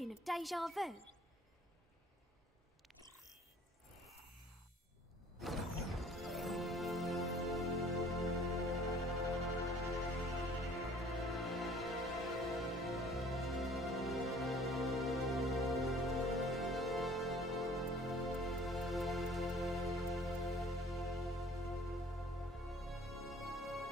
feeling of deja vu.